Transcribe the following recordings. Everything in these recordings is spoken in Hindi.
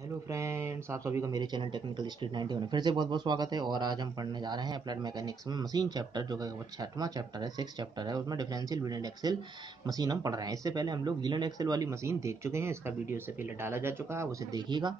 हेलो फ्रेंड्स आप सभी का मेरे चैनल टेक्निकल स्ट्रीट नाइनटी में फिर से बहुत बहुत स्वागत है और आज हम पढ़ने जा रहे हैं अप्लाइड मैकेनिक्स में मशीन चैप्टर जो कि छठवां चैप्टर है सिक्स चैप्टर है, उसमें differential wheel and axle machine हम पढ़ रहे हैं। इससे पहले हम लोग व्हील एंड एक्सेल वाली मशीन देख चुके हैं, इसका वीडियो इससे पहले डाला जा चुका है उसे देखिएगा।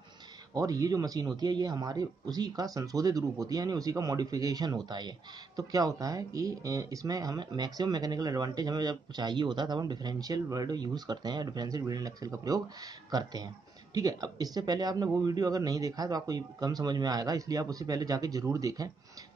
और ये जो मशीन होती है, ये हमारे उसी का संशोधित रूप होती है, यानी उसी का मॉडिफिकेशन होता है ये। तो क्या होता है कि इसमें हमें मैक्सिमम मैकेनिकल एडवांटेज हमें जब चाहिए होता है, तब हम डिफरेंशियल वर्ड यूज़ करते हैं डिफरेंशियल व्हील एंड एक्सेल का प्रयोग करते हैं। ठीक है, अब इससे पहले आपने वो वीडियो अगर नहीं देखा है तो आपको कम समझ में आएगा, इसलिए आप उससे पहले जाके ज़रूर देखें,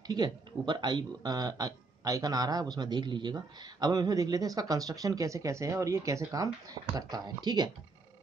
ठीक है? ऊपर आई आइकन आ रहा है आप उसमें देख लीजिएगा। अब हम इसमें देख लेते हैं इसका कंस्ट्रक्शन कैसे कैसे है और ये कैसे काम करता है, ठीक है?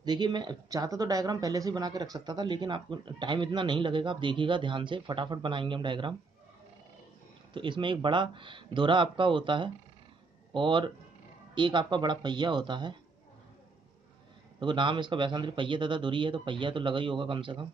देखिए, मैं चाहता तो डायग्राम पहले से ही बना के रख सकता था, लेकिन आपको टाइम इतना नहीं लगेगा, आप देखिएगा ध्यान से, फटाफट बनाएँगे हम डायग्राम तो इसमें एक बड़ा दोहरा आपका होता है और एक आपका बड़ा पहिया होता है। देखो नाम इसका व्यासांतरी पहिया तथा दूरी है तो पहिया तो लगा ही होगा कम से कम।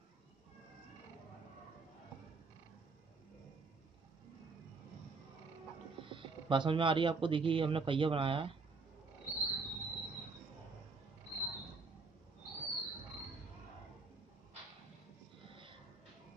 बात समझ में आ रही है आपको? देखिए, हमने पहिया बनाया है।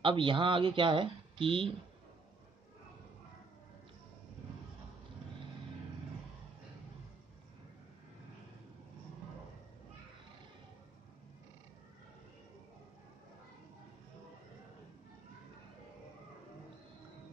अब यहाँ आगे क्या है कि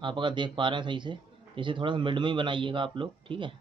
आप अगर देख पा रहे हैं सही से, इसे थोड़ा सा मिड में ही बनाइएगा आप लोग, ठीक है?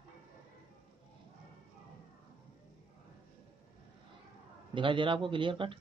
दिखाई दे रहा है आपको क्लियर कट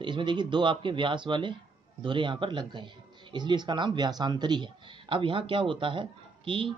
तो इसमें देखिए, दो आपके व्यास वाले दोहरे यहाँ पर लग गए हैं। इसलिए इसका नाम व्यासांतरी है। अब यहाँ क्या होता है कि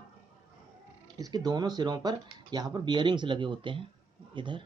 इसके दोनों सिरों पर यहाँ पर बियरिंग्स लगे होते हैं। इधर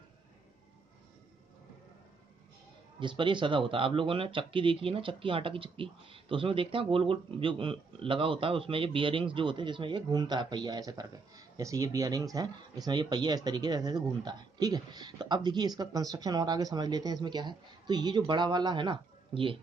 जिस पर ये सदा होता है। आप लोगों ने चक्की देखी है ना, चक्की, आटा की चक्की? तो उसमें देखते हैं गोल गोल जो लगा होता है, उसमें ये बियरिंग्स जो होते हैं, जिसमें ये घूमता है पहिया ऐसे करके। जैसे ये बियरिंग्स हैं, इसमें ये पहिया इस तरीके से, ऐसे घूमता है, ठीक है? तो अब देखिए, इसका कंस्ट्रक्शन और आगे समझ लेते हैं, इसमें क्या है? तो ये जो बड़ा वाला है ना, ये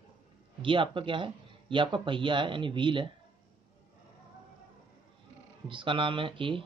ये आपका क्या है? ये आपका पहिया है, यानी व्हील है। जिसका नाम है ए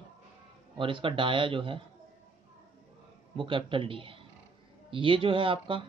और इसका डाया जो है, वो कैपिटल डी है। ये जो है आपका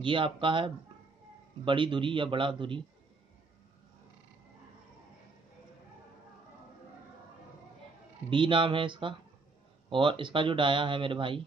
ये आपका है बड़ी दूरी या बड़ा दूरी? बी नाम है इसका, और इसका जो डाया है मेरे भाई,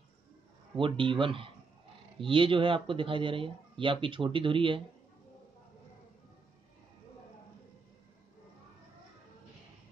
वो डी वन है। ये जो है आपको दिखाई दे रही है, ये आपकी छोटी धुरी है।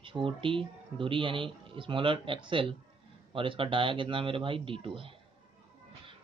छोटी धुरी यानी स्मॉलर एक्सेल और इसका डाया कितना मेरे भाई? डी टू है।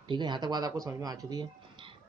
ठीक है, यहाँ तक बात आपको समझ में आ चुकी है।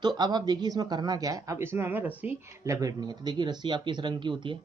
तो अब आप देखिए इसमें करना क्या है। अब इसमें हमें रस्सी लपेटनी है। तो देखिए, रस्सी आपकी इस रंग की होती है।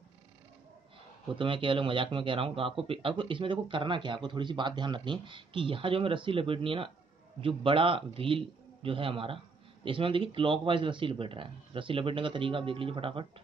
वो तो मैं केवल मज़ाक में कह रहा हूँ। तो आपको आपको इसमें देखो करना क्या है। आपको थोड़ी सी बात ध्यान रखनी है कि यहाँ जो हमें रस्सी लपेटनी है ना, जो बड़ा व्हील जो है हमारा इसमें हम देखिए क्लॉक वाइज रस्सी लपेट रहे हैं। रस्सी लपेटने का तरीका आप देख लीजिए फटाफट।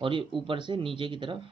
और ये ऊपर से नीचे की तरफ़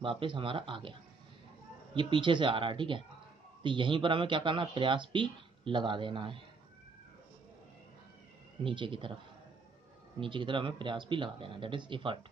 वापस हमारा आ गया। ये पीछे से आ रहा है, ठीक है? तो यहीं पर हमें क्या करना है? प्रयास भी लगा देना है। नीचे की तरफ़। नीचे की तरफ़ हमें प्रयास भी लगा देना है। दैट इज़ एफर्ट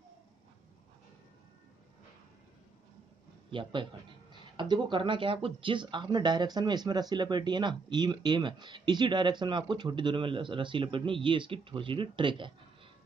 ये आपका एफर्ट है। अब देखो, करना क्या है आपको? जिस आपने डायरेक्शन में इसमें रस्सी लपेटी है ना ई ए में इसी डायरेक्शन में आपको छोटी दूरी में रस्सी लपेटनी ये इसकी छोटी छोटी ट्रिक है।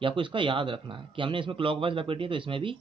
या आपको इसका याद रखना है कि हमने इसमें क्लॉकवाइज लपेटी है तो इसमें भी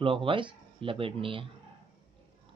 क्लॉकवाइज लपेटनी है।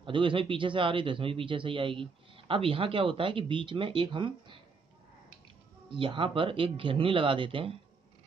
और देखो, इसमें पीछे से आ रही है तो इसमें भी पीछे से ही आएगी। अब यहाँ क्या होता है कि बीच में एक हम यहाँ पर एक घिरनी लगा देते हैं,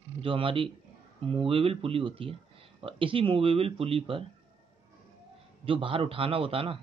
जो हमारी मूवेबल पुली होती है। और इसी मूवेबल पुली पर जो बाहर उठाना होता है ना,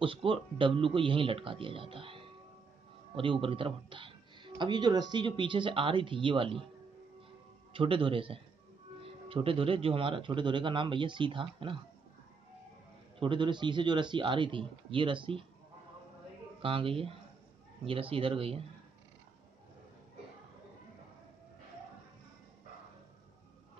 उसको डब्लू को यहीं लटका दिया जाता है और ये ऊपर की तरफ़ उठता है। अब ये जो रस्सी जो पीछे से आ रही थी, ये वाली, छोटे धोरे से, छोटे धोरे जो हमारा, छोटे धोरे का नाम भैया सी था, है ना? छोटे छोटे सी से जो रस्सी आ रही थी, ये रस्सी कहाँ गई है? ये रस्सी इधर गई है।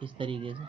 इस तरीके से।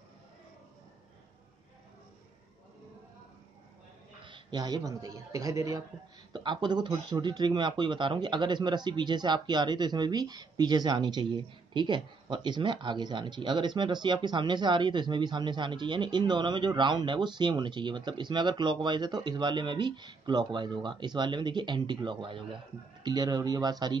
यहाँ ये बंध गई है। दिखाई दे रही है आपको? तो आपको देखो थोड़ी छोटी ट्रिक मैं आपको ये बता रहा हूँ कि अगर इसमें रस्सी पीछे से आपकी आ रही है तो इसमें भी पीछे से आनी चाहिए। ठीक है? और इसमें आगे से आनी चाहिए। अगर इसमें रस्सी आपके सामने से आ रही है तो इसमें भी सामने से आनी चाहिए। यानी इन दोनों में जो राउंड है, वो सेम होने चाहिए। मतलब इसमें अगर क्लॉकवाइज है तो इस वाले में भी क्लॉकवाइज होगा। इस वाले में देखिए एंटी क्लॉकवाइज हो गया क्लियर हो रही है बात सारी?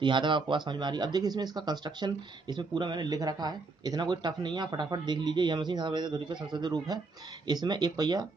तो यहाँ तक आपको बात समझ में आ रही है। अब देखिए इसमें इसका कंस्ट्रक्शन इसमें पूरा मैंने लिख रखा है। इतना कोई टफ नहीं है। फटाफट देख लीजिए। यह मशीन धुरी पर संसदीय रूप है। इसमें एक पहिया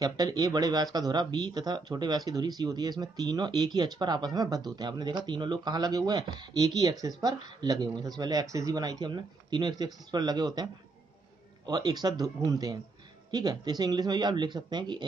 कैपिटल ए बड़े व्यास का धुरा बी तथा छोटे व्यास की धुरी सी होती है। इसमें तीनों एक ही अच पर आपस में बद्ध होते हैं। आपने देखा तीनों लोग कहाँ लगे हुए हैं? एक ही एक्सेस पर लगे हुए हैं। सबसे पहले एक्सेस ही बनाई थी हमने। तीनों एक एक्सेस पर लगे होते हैं और एक साथ घूमते हैं। ठीक है? तो इसे इंग्लिश में भी आप लिख सकते हैं कि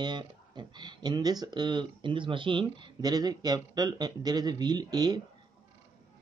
in this in this machine there is a capital there is a wheel a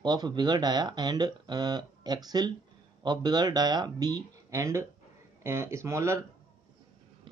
dia and uh, axle of bigger dia b and uh, smaller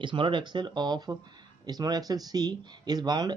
smaller axle of smaller axle c is bound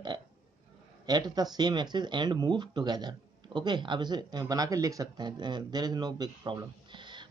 at the same axis and move together. Okay okay, आप इसे बना के लिख सकते हैं। There is no big problem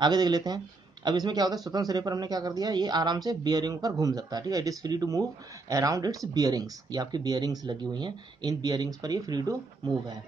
आगे देख लेते हैं। अब इसमें क्या होता है? स्वतंत्र सिरे पर हमने क्या कर दिया? ये आराम से बियरिंग पर घूम सकता है ठीक है? It is free to move around it's bearings ये आपकी बियरिंग्स लगी हुई हैं। इन बियरिंग्स पर ये फ्री टू मूव है।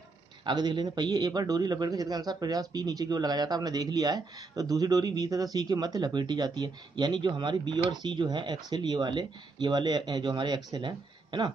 आगे देख लेते हैं। पहिए ए पर डोरी लपेट के जिसके अनुसार प्रयास पी नीचे की ओर लगाया जाता है आपने देख लिया है। तो दूसरी डोरी बी तथा सी के मध्य लपेटी जाती है। यानी जो हमारी बी और सी जो है, एक्सेल, ये वाले ये वाले जो हमारे एक्सेल हैं, है ना?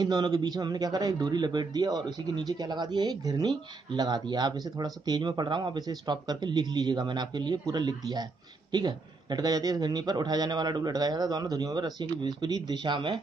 इन दोनों के बीच में हमने क्या करा, एक डोरी लपेट दिया और उसी के नीचे क्या लगा दिया, एक घिरनी लगा दिया आप इसे थोड़ा सा तेज में पढ़ रहा हूँ, आप इसे स्टॉप करके लिख लीजिएगा। मैंने आपके लिए पूरा लिख दिया है। ठीक है? लटका जाती है घिरनी पर उठाया जाने वाला डुब लटकाया जाता है। दोनों धुरियों पर रस्सियों की विपरीत दिशा में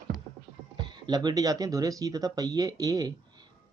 लपेटी जाती है। धुरे सी तथा पहिए ए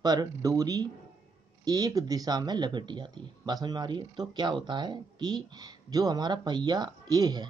पर डोरी एक दिशा में लपेटी जाती है। बात समझ में आ रही है? तो क्या होता है कि जो हमारा पहिया ए है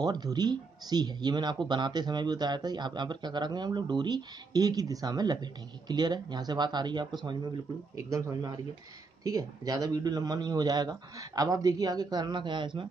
और धुरी सी है, ये मैंने आपको बनाते समय भी बताया था, यहाँ पर क्या करेंगे हम लोग डोरी एक ही दिशा में लपेटेंगे। क्लियर है? यहाँ से बात आ रही है आपको? समझ में बिल्कुल, एकदम समझ में आ रही है। ठीक है? ज़्यादा वीडियो लंबा नहीं हो जाएगा। अब आप देखिए आगे करना क्या है इसमें,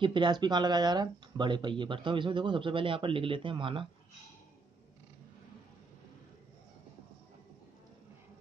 कि प्रयास भी कहाँ लगाया जा रहा है? बड़े पहिए पर। तो इसमें देखो, सबसे पहले यहाँ पर लिख लेते हैं माना।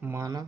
माना।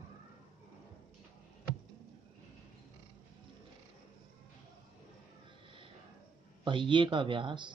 पहिए का व्यास।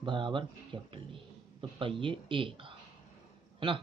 बराबर कैपिटल डी तो पहिए ए का, है ना?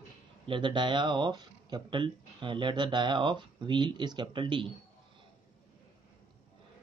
Let the dia of capital let the dia of wheel is capital D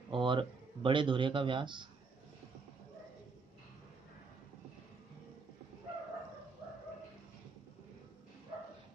और बड़े धोरे का व्यास।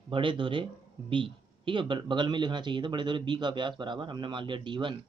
बड़े धोरे बी ठीक है? बगल में लिखना चाहिए था, बड़े दौरे बी का व्यास बराबर, हमने मान लिया डी वन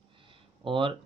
और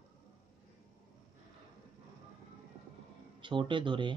छोटे धोरे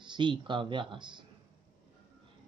सी का व्यास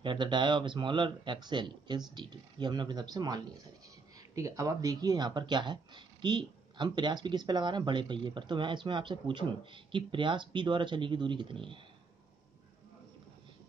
at the dia of smaller axle is D two ये हमने अपनी तरफ़ से मान लिया सारी चीज़ें, ठीक है? अब आप देखिए यहाँ पर क्या है कि हम प्रयास पी किस पे लगा रहे हैं? बड़े पहिए पर। तो मैं इसमें आपसे पूछूँ कि प्रयास पी द्वारा चली गई दूरी कितनी है?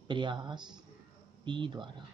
प्रयास पी द्वारा।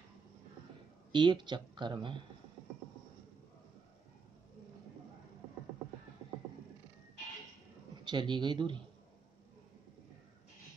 एक चक्कर में चली गई दूरी।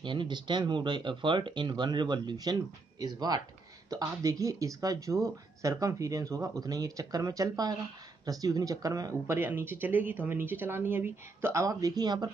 यानी distance move by effort in one revolution is what तो आप देखिए, इसका जो सरकमफीरेंस होगा, उतने ही एक चक्कर में चल पाएगा। रस्सी उतनी चक्कर में ऊपर या नीचे चलेगी तो हमें नीचे चलानी है अभी। तो अब आप देखिए यहाँ पर,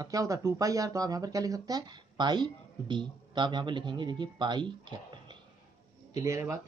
अब क्या होता है? टू पाई आर तो आप यहाँ पर क्या लिख सकते हैं? पाई डी तो आप यहाँ पर लिखेंगे, देखिए पाई कैपिटल क्लियर है बात?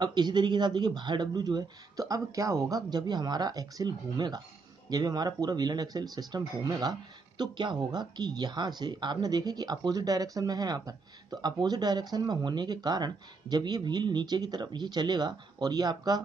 अब इसी तरीके से आप देखिए, बाहर डब्ल्यू जो है तो अब क्या होगा, जब ये हमारा एक्सेल घूमेगा, जब ये हमारा पूरा विलन एक्सेल सिस्टम घूमेगा तो क्या होगा कि यहाँ से, आपने देखे कि अपोजिट डायरेक्शन में है यहाँ पर तो अपोजिट डायरेक्शन में होने के कारण, जब ये व्हील नीचे की तरफ़ ये चलेगा और ये आपका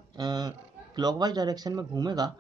क्लॉकवाइज डायरेक्शन में घूमेगा,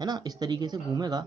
है ना, इस तरीके से घूमेगा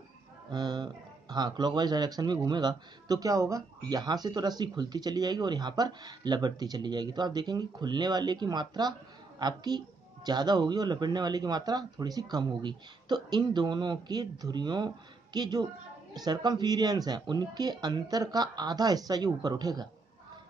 हाँ क्लॉकवाइज डायरेक्शन में घूमेगा तो क्या होगा? यहाँ से तो रस्सी खुलती चली जाएगी और यहाँ पर लपटती चली जाएगी। तो आप देखेंगे खुलने वाले की मात्रा आपकी ज़्यादा होगी और लपटने वाले की मात्रा थोड़ी सी कम होगी। तो इन दोनों के धुरियों के जो सरकमफीरियंस हैं, उनके अंतर का आधा हिस्सा ये ऊपर उठेगा।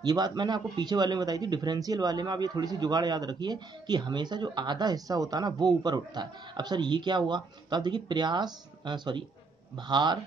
ये बात मैंने आपको पीछे वाले में बताई थी डिफरेंशियल वाले में आप ये थोड़ी सी जुगाड़ याद रखिए कि हमेशा जो आधा हिस्सा होता है ना, वो ऊपर उठता है। अब सर ये क्या हुआ? तो आप देखिए प्रयास सॉरी भार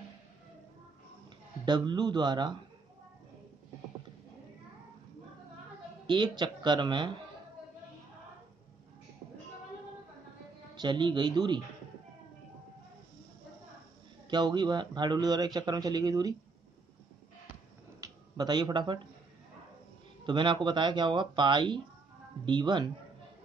डब्लू द्वारा एक चक्कर में चली गई दूरी। क्या होगी? भाई द्वारा एक चक्कर में चली गई दूरी। बताइए फटाफट। तो मैंने आपको बताया क्या होगा? Pi D one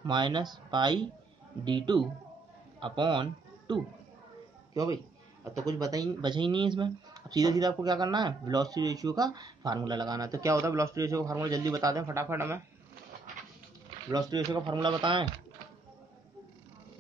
minus pi D two upon two क्यों भाई? अब तो कुछ बता ही बचा ही नहीं है इसमें। सीधा सीधा आपको क्या करना है? वेलोसिटी रेशियो का फार्मूला लगाना है। तो क्या होता है? वेलोसिटी रेशियो का फार्मूला जल्दी बता दें, फटाफट हमें। वेलोसिटी रेशियो का फार्मूला बताएँ।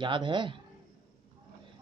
याद है?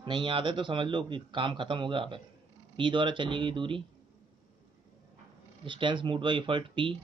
नहीं याद है तो समझ लो कि काम खत्म हो गया आप पी। द्वारा चली गई दूरी। Distance moved by effort P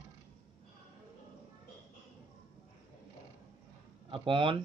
upon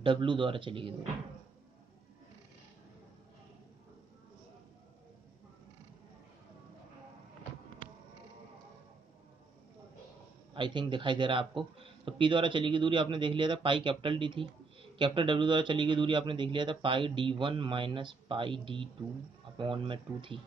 W द्वारा चली गई दूरी। आई थिंक दिखाई दे रहा है आपको। तो पी द्वारा चली गई दूरी आपने देख लिया था पाई कैपिटल डी थी। कैपिटल डब्ल्यू द्वारा चली गई दूरी आपने देख लिया था pi D one minus pi D two upon में टू थी।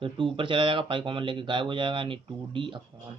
तो टू ऊपर चला जाएगा पाई कॉमन लेके गायब हो जाएगा, यानी two D upon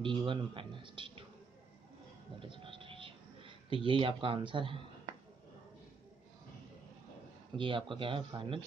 D one minus D two तो यही आपका आंसर है। ये आपका क्या है फाइनल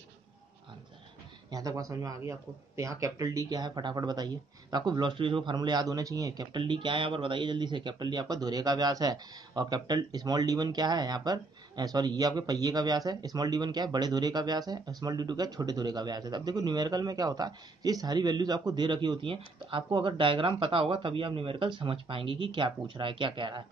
आंसर है। यहाँ तक बात समझ में आ गई आपको। तो यहाँ कैपिटल डी क्या है, फटाफट बताइए। तो आपको वेलोसिटी जो फार्मूले याद होने चाहिए। कैपिटल डी क्या है यहाँ पर बताइए जल्दी से। कैपिटल डी आपका धुरे का व्यास है और कैपिटल स्मॉल डी वन क्या है यहाँ पर? सॉरी ये आपके पहिए का व्यास है। स्मॉल डी वन क्या है? बड़े धुरे का व्यास है। स्मॉल डी टू क्या छोटे धुरे का व्यास है। अब देखो न्यूमेरिकल में क्या होता है, ये सारी वैल्यूज़ आपको दे रखी होती हैं। तो आपको अगर डायग्राम पता होगा, तभी आप न्यूमेरिकल समझ पाएँगे कि क्या पूछ रहा है, क्या कह रहा है।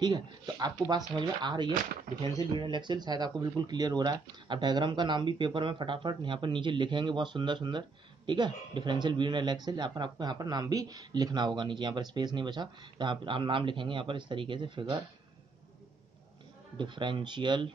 ठीक है? तो आपको बात समझ में आ रही है। डिफेंसिव यूनिट एक्सेल शायद आपको बिल्कुल क्लियर हो रहा है। आप डायग्राम का नाम भी पेपर में फटाफट यहाँ पर नीचे लिखेंगे, बहुत सुंदर सुंदर ठीक है? डिफरेंशियल यूनिट एक्सेल यहाँ पर आपको, यहाँ पर नाम भी लिखना होगा नीचे, यहाँ पर स्पेस नहीं बचा। तो यहाँ पर आप नाम लिखेंगे, यहाँ पर इस तरीके से figure differential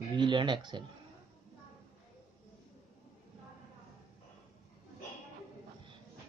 wheel and axle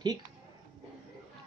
ठीक?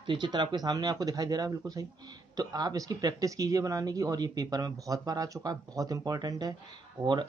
तो ये चित्र आपके सामने आपको दिखाई दे रहा है, बिल्कुल सही। तो आप इसकी प्रैक्टिस कीजिए बनाने की, और ये पेपर में बहुत बार आ चुका है, बहुत इंपॉर्टेंट है, और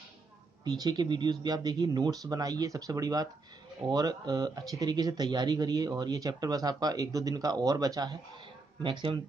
पीछे के वीडियोस भी आप देखिए नोट्स बनाइए, सबसे बड़ी बात, और अच्छी तरीके से तैयारी करिए, और ये चैप्टर बस आपका एक दो दिन का और बचा है। मैक्सिमम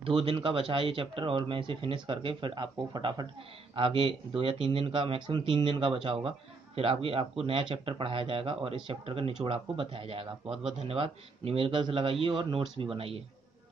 दो दिन का बचा है ये चैप्टर और मैं इसे फिनिश करके फिर आपको फटाफट आगे दो या तीन दिन का मैक्सिमम तीन दिन का बचा होगा। फिर आगे आपको नया चैप्टर पढ़ाया जाएगा, और इस चैप्टर का निचोड़ आपको बताया जाएगा। बहुत बहुत धन्यवाद न्यूमेरिकल्स लगाइए और नोट्स भी बनाइए।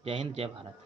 जय हिंद, जय भारत।